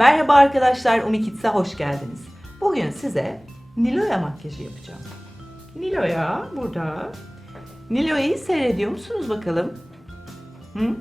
Merhaba arkadaşlar, Umi Kids'e hoş geldiniz. Bugün size Nilo'ya makyajı yapacağım. Nilo'ya burada. Nilo'yu seyrediyor musunuz bakalım? Hı?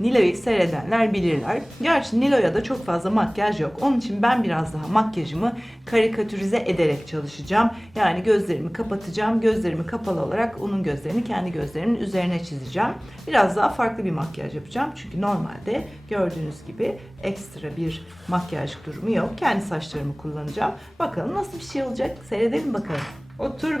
Nilo'yu seyredenler bilirler. Gerçi Nilo'ya da çok fazla makyaj yok. Onun için ben biraz daha makyajımı karikatürize ederek çalışacağım. Yani gözlerimi kapatacağım. Gözlerimi kapalı olarak onun gözlerini kendi gözlerimin üzerine çizeceğim. Biraz daha farklı bir makyaj yapacağım. Çünkü normalde gördüğünüz gibi ekstra bir makyaj durumu yok. Kendi saçlarımı kullanacağım. Bakalım nasıl bir şey olacak. Seyredelim bakalım. Otur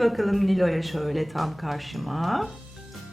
bakalım Nilo'ya şöyle tam karşıma.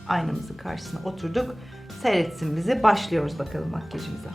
Aynamızın karşısına oturduk. Seyretsin bizi. Başlıyoruz bakalım makyajımıza.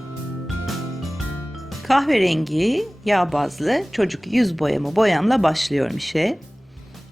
Kahverengi yağ bazlı çocuk yüz boyama boyamla başlıyorum işe.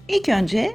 İlk önce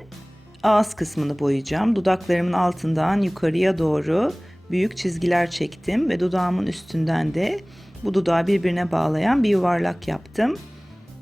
ağız kısmını boyayacağım. Dudaklarımın altından yukarıya doğru büyük çizgiler çektim ve dudağımın üstünden de bu dudağı birbirine bağlayan bir yuvarlak yaptım.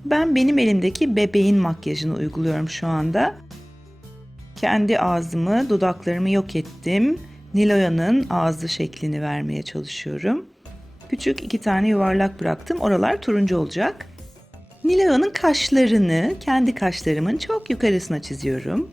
Ben benim elimdeki bebeğin makyajını uyguluyorum şu anda. Kendi ağzımı, dudaklarımı yok ettim. Niloya'nın ağzı şeklini vermeye çalışıyorum. Küçük iki tane yuvarlak bıraktım. Oralar turuncu olacak. Niloya'nın kaşlarını kendi kaşlarımın çok yukarısına çiziyorum.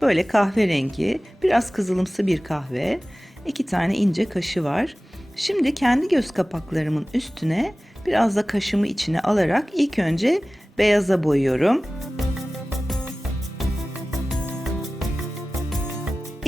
Böyle kahverengi, biraz kızılımsı bir kahve. iki tane ince kaşı var. Şimdi kendi göz kapaklarımın üstüne biraz da kaşımı içine alarak ilk önce beyaza boyuyorum.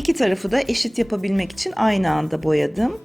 İki tarafı da eşit yapabilmek için aynı anda boyadım.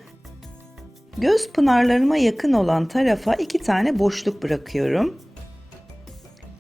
Göz pınarlarıma yakın olan tarafa iki tane boşluk bırakıyorum.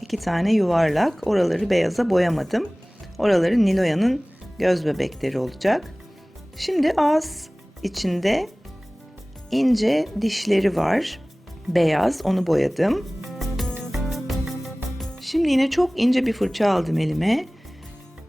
İki tane yuvarlak. Oraları beyaza boyamadım. Oraları Niloya'nın göz bebekleri olacak. Şimdi ağız içinde ince dişleri var. Beyaz. Onu boyadım. Şimdi yine çok ince bir fırça aldım elime.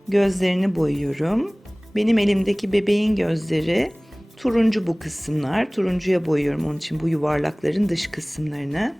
Gözlerini boyuyorum. Benim elimdeki bebeğin gözleri turuncu bu kısımlar. Turuncuya boyuyorum onun için bu yuvarlakların dış kısımlarını.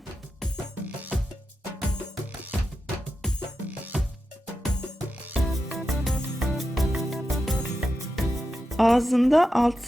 Ağzında alt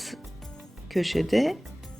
köşede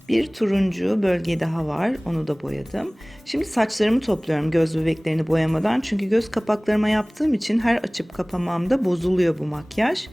bir turuncu bölge daha var. Onu da boyadım. Şimdi saçlarımı topluyorum göz bebeklerini boyamadan. Çünkü göz kapaklarıma yaptığım için her açıp kapamamda bozuluyor bu makyaj.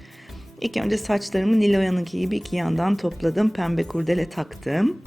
İlk önce saçlarımı Niloya'nınki gibi iki yandan topladım. Pembe kurdele taktım.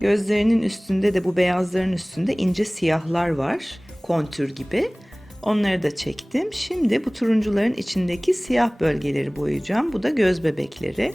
Gözlerinin üstünde de bu beyazların üstünde ince siyahlar var. Kontür gibi. Onları da çektim. Şimdi bu turuncuların içindeki siyah bölgeleri boyayacağım. Bu da göz bebekleri.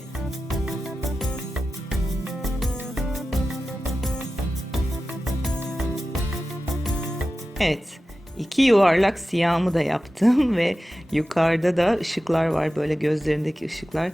Evet. İki yuvarlak siyahımı da yaptım ve yukarıda da ışıklar var böyle gözlerindeki ışıklar.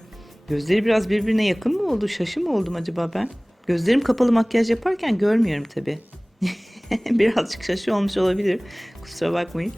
Gözleri biraz birbirine yakın mı oldu? Şaşı mı oldum acaba ben? Gözlerim kapalı makyaj yaparken görmüyorum tabi. Birazcık şaşı olmuş olabilir. Kusura bakmayın.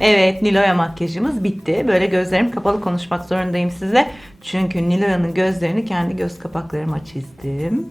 Evet Niloya makyajımız bitti. Böyle gözlerim kapalı konuşmak zorundayım size. Çünkü Niloya'nın gözlerini kendi göz kapaklarıma çizdim.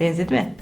Benzedi mi?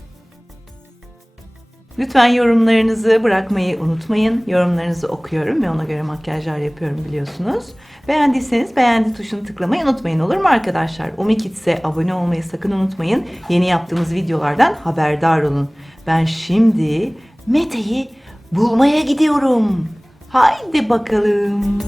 Lütfen yorumlarınızı bırakmayı unutmayın. Yorumlarınızı okuyorum ve ona göre makyajlar yapıyorum biliyorsunuz. Beğendiyseniz beğendi tuşunu tıklamayı unutmayın olur mu arkadaşlar? Umi Kids'e abone olmayı sakın unutmayın. Yeni yaptığımız videolardan haberdar olun. Ben şimdi Mete'yi bulmaya gidiyorum. Haydi bakalım.